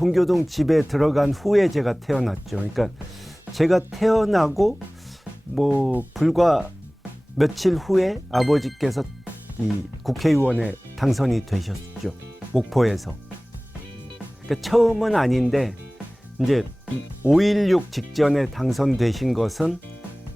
동교동 집에 들어간 후에 제가 태어났죠. 그러니까 제가 태어나고 뭐 불과 며칠 후에 아버지께서 이 국회의원에 당선이 되셨죠. 목포에서. 그러니까 처음은 아닌데 이제 5.16 직전에 당선되신 것은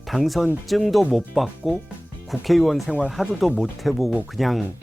당선증도 못 받고 국회의원 생활 하루도 못 해보고 그냥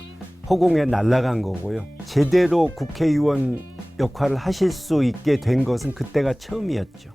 허공에 날아간 거고요. 제대로 국회의원 역할을 하실 수 있게 된 것은 그때가 처음이었죠.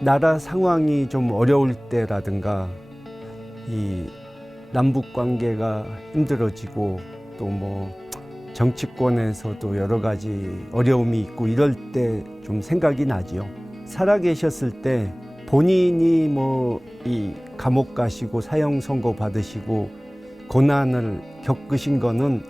나라 상황이 좀 어려울 때라든가 이 남북 관계가 힘들어지고 또 뭐 정치권에서도 여러 가지 어려움이 있고 이럴 때 좀 생각이 나지요. 살아 계셨을 때 본인이 뭐 이 감옥 가시고 사형 선고 받으시고 고난을 겪으신 거는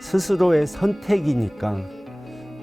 스스로의 선택이니까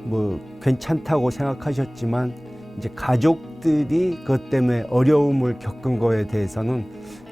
뭐 괜찮다고 생각하셨지만 이제 가족들이 그것 때문에 어려움을 겪은 거에 대해서는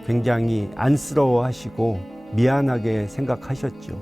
굉장히 안쓰러워 하시고 미안하게 생각하셨죠.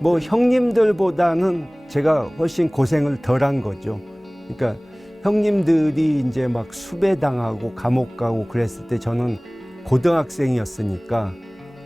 뭐 형님들보다는 제가 훨씬 고생을 덜 한 거죠. 그러니까 형님들이 이제 막 수배당하고 감옥 가고 그랬을 때 저는 고등학생이었으니까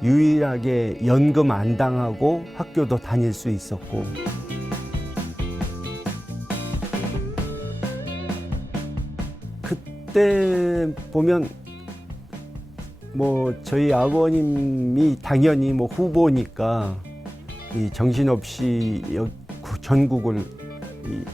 유일하게 연금 안 당하고 학교도 다닐 수 있었고 그때 보면 뭐 저희 아버님이 당연히 뭐 후보니까 이 정신없이 전국을 이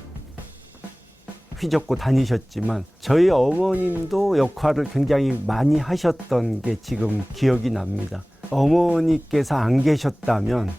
휘젓고 다니셨지만 저희 어머님도 역할을 굉장히 많이 하셨던 게 지금 기억이 납니다. 어머니께서 안 계셨다면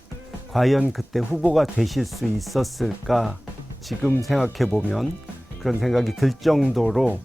과연 그때 후보가 되실 수 있었을까 지금 생각해 보면 그런 생각이 들 정도로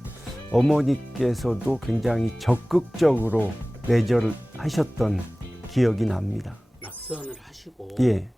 어머니께서도 굉장히 적극적으로 내절을 하셨던 기억이 납니다. 낙선을 하시고 예.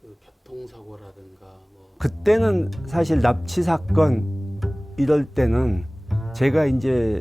그 교통사고라든가 뭐 그때는 사실 납치 사건 이럴 때는 제가 이제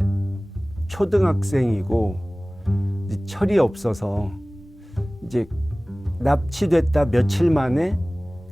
초등학생이고 철이 없어서 이제 납치됐다 며칠 만에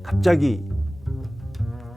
갑자기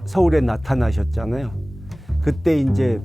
서울에 나타나셨잖아요. 그때 이제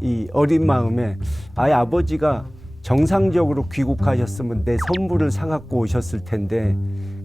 이 어린 마음에 아예 아버지가 정상적으로 귀국하셨으면 내 선물을 사갖고 오셨을 텐데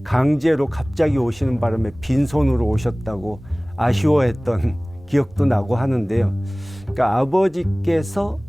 강제로 갑자기 오시는 바람에 빈손으로 오셨다고 아쉬워했던 기억도 나고 하는데요. 그러니까 아버지께서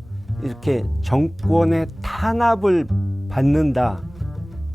이렇게 정권의 탄압을 받는다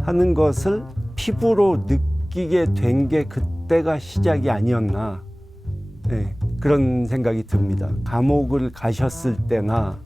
하는 것을 피부로 느끼게 된 게 그때가 시작이 아니었나 네, 그런 생각이 듭니다. 감옥을 가셨을 때나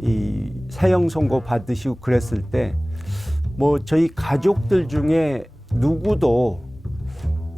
이 사형 선고 받으시고 그랬을 때 뭐 저희 가족들 중에 누구도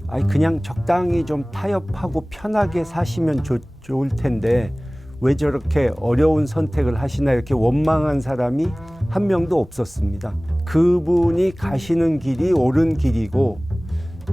아니 그냥 적당히 좀 타협하고 편하게 사시면 좋, 좋을 텐데 왜 저렇게 어려운 선택을 하시나 이렇게 원망한 사람이 한 명도 없었습니다. 그분이 가시는 길이 옳은 길이고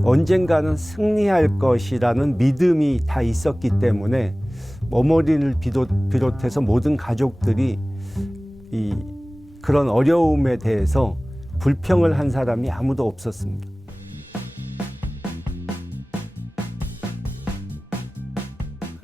언젠가는 승리할 것이라는 믿음이 다 있었기 때문에 어머니를 비롯, 비롯해서 모든 가족들이 이 그런 어려움에 대해서 불평을 한 사람이 아무도 없었습니다.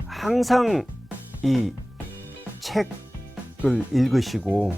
항상 이 책을 읽으시고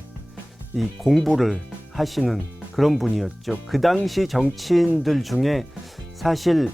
이 공부를 하시는 그런 분이었죠. 그 당시 정치인들 중에 사실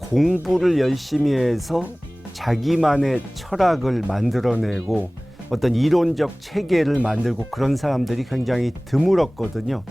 공부를 열심히 해서 자기만의 철학을 만들어내고 어떤 이론적 체계를 만들고 그런 사람들이 굉장히 드물었거든요.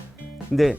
근데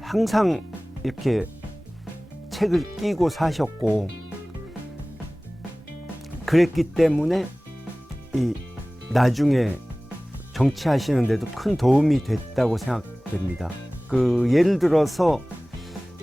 항상 이렇게 책을 끼고 사셨고 그랬기 때문에 이 나중에 정치하시는데도 큰 도움이 됐다고 생각됩니다. 그 예를 들어서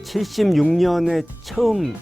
76년에 처음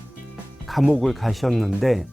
감옥을 가셨는데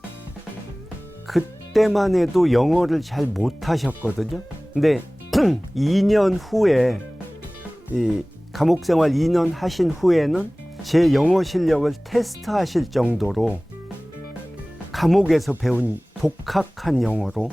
그때만 해도 영어를 잘 못하셨거든요. 근데 2년 후에 이 감옥 생활 2년 하신 후에는 제 영어 실력을 테스트하실 정도로 감옥에서 배운 독학한 영어로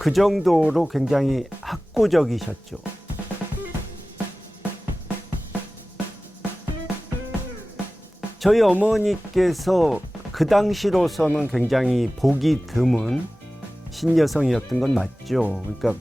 그 정도로 굉장히 학구적이셨죠. 저희 어머니께서 그 당시로서는 굉장히 보기 드문 신여성이었던 건 맞죠. 그러니까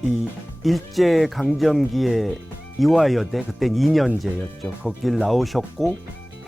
이 일제 강점기에 이화여대 그땐 2년제였죠. 거길 나오셨고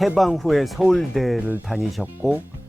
해방 후에 서울대를 다니셨고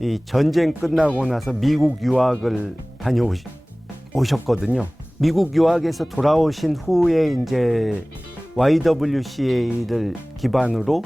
이 전쟁 끝나고 나서 미국 유학을 다녀오셨거든요. 미국 유학에서 돌아오신 후에 이제 YWCA를 기반으로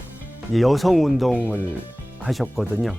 여성 운동을 하셨거든요.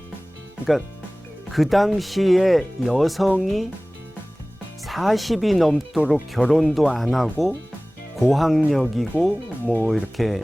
그러니까 그 당시에 여성이 40이 넘도록 결혼도 안 하고 고학력이고 뭐 이렇게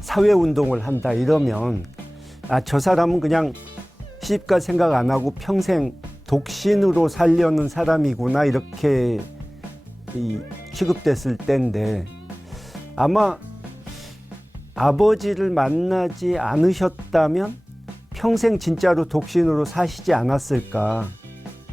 사회 운동을 한다 이러면 아 저 사람은 그냥 시집갈 생각 안 하고 평생 독신으로 살려는 사람이구나 이렇게 이 취급됐을 때인데 아마 아버지를 만나지 않으셨다면 평생 진짜로 독신으로 사시지 않았을까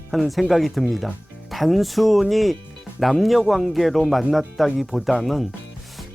하는 생각이 듭니다. 단순히 남녀 관계로 만났다기 보다는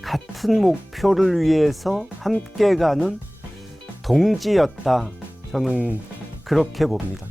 같은 목표를 위해서 함께 가는 동지였다. 저는 그렇게 봅니다.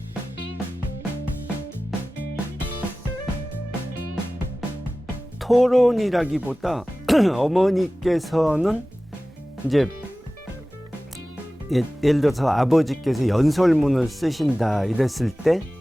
토론이라기보다 어머니께서는 이제 예- 예를 들어서 아버지께서 연설문을 쓰신다 이랬을 때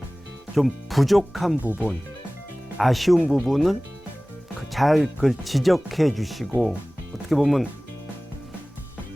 좀 부족한 부분, 아쉬운 부분을 그잘 그걸 지적해 주시고 어떻게 보면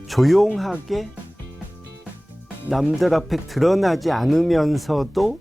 조용하게 남들 앞에 드러나지 않으면서도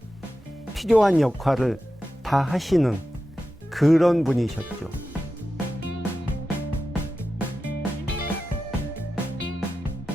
필요한 역할을 다 하시는 그런 분이셨죠.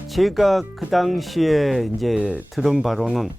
제가 그 당시에 이제 들은 바로는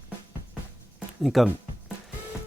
그러니까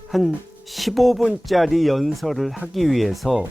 한 15분짜리 연설을 하기 위해서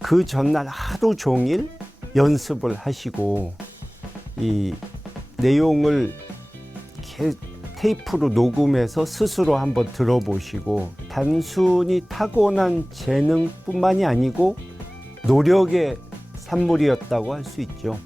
그 전날 하루 종일 연습을 하시고 이 내용을 게- 테이프로 녹음해서 스스로 한번 들어보시고 단순히 타고난 재능뿐만이 아니고 노력의 산물이었다고 할 수 있죠.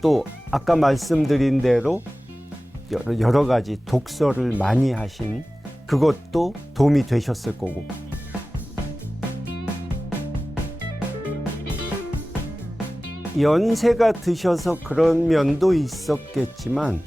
또 아까 말씀드린 대로 여러, 가지 독서를 많이 하신 그것도 도움이 되셨을 거고 연세가 드셔서 그런 면도 있었겠지만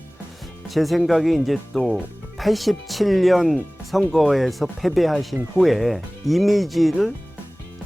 제 생각에 이제 또 87년 선거에서 패배하신 후에 이미지를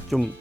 좀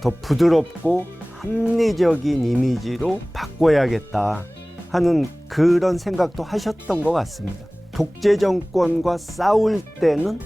더 부드럽고 합리적인 이미지로 바꿔야겠다 하는 그런 생각도 하셨던 것 같습니다. 독재 정권과 싸울 때는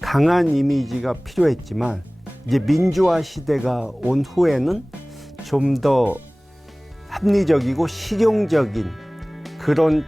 강한 이미지가 필요했지만 이제 민주화 시대가 온 후에는 좀 더 합리적이고 실용적인 그런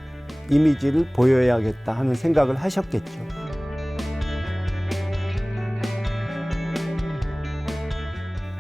이미지를 보여야겠다 하는 생각을 하셨겠죠.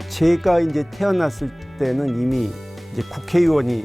제가 이제 태어났을 때는 이미 이제 국회의원이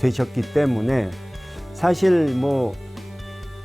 되셨기 때문에 사실 뭐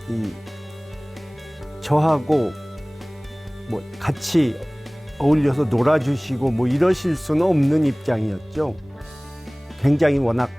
이 저하고 뭐 같이 어울려서 놀아주시고 뭐 이러실 수는 없는 입장이었죠. 굉장히 워낙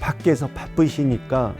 밖에서 바쁘시니까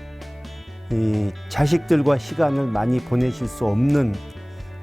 이 자식들과 시간을 많이 보내실 수 없는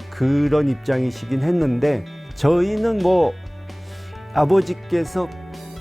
그런 입장이시긴 했는데 저희는 뭐 아버지께서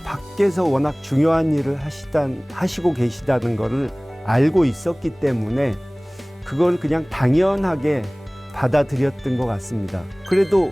밖에서 워낙 중요한 일을 하시단 하시고 계시다는 것을 알고 있었기 때문에 그걸 그냥 당연하게 받아들였던 것 같습니다. 그래도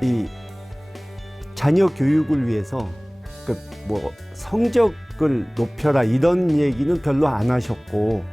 이 자녀 교육을 위해서 그 뭐 성적을 높여라 이런 얘기는 별로 안 하셨고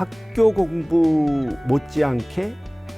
학교 공부 못지않게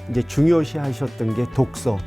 이제 중요시 하셨던 게 독서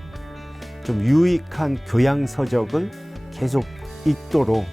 좀 유익한 교양 서적을 계속 읽도록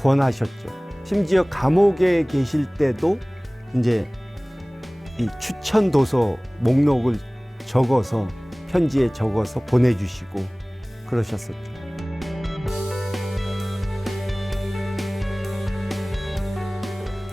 권하셨죠. 심지어 감옥에 계실 때도 이제 이 추천 도서 목록을 적어서 편지에 적어서 보내주시고 그러셨었죠.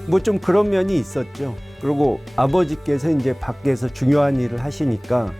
뭐 좀 그런 면이 있었죠. 그리고 아버지께서 이제 밖에서 중요한 일을 하시니까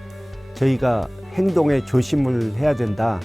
저희가 행동에 조심을 해야 된다.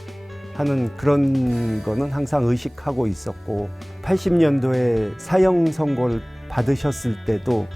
하는 그런 거는 항상 의식하고 있었고 80년도에 사형 선고를 받으셨을 때도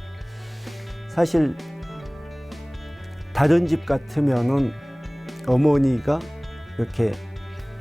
사실 다른 집 같으면은 어머니가 이렇게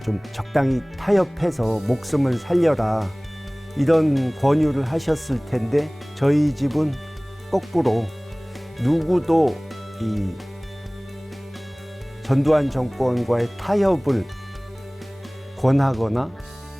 좀 적당히 타협해서 목숨을 살려라 이런 권유를 하셨을 텐데 저희 집은 거꾸로 누구도 이 전두환 정권과의 타협을 권하거나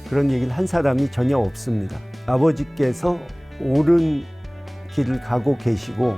그런 얘기를 한 사람이 전혀 없습니다. 아버지께서 옳은 길을 가고 계시고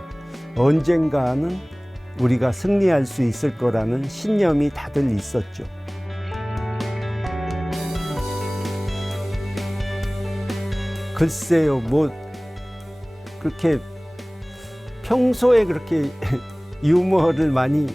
언젠가는 우리가 승리할 수 있을 거라는 신념이 다들 있었죠. 글쎄요, 뭐 그렇게 평소에 그렇게 유머를 많이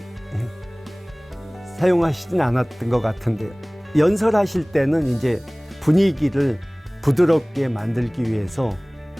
사용하시진 않았던 것 같은데요. 연설하실 때는 이제 분위기를 부드럽게 만들기 위해서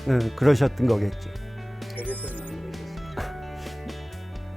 음, 그러셨던 거겠죠.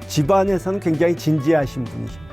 집안에서는 굉장히 진지하신 분이십니다.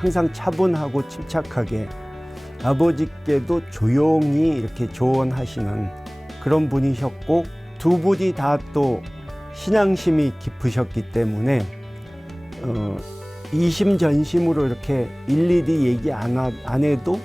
항상 차분하고 침착하게 아버지께도 조용히 이렇게 조언하시는 그런 분이셨고 두 분이 다 또 신앙심이 깊으셨기 때문에 어, 이심전심으로 이렇게 일일이 얘기 안, 하- 안 해도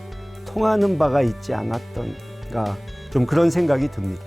통하는 바가 있지 않았던가 좀 그런 생각이 듭니다.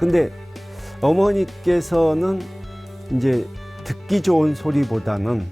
근데 어머니께서는 이제 듣기 좋은 소리보다는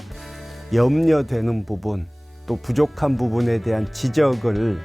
염려되는 부분 또 부족한 부분에 대한 지적을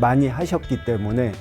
많이 하셨기 때문에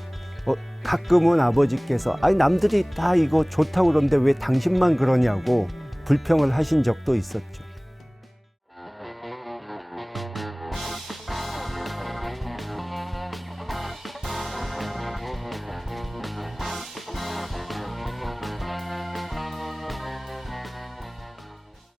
어, 가끔은 아버지께서 아니 남들이 다 이거 좋다고 그러는데 왜 당신만 그러냐고 불평을 하신 적도 있었죠.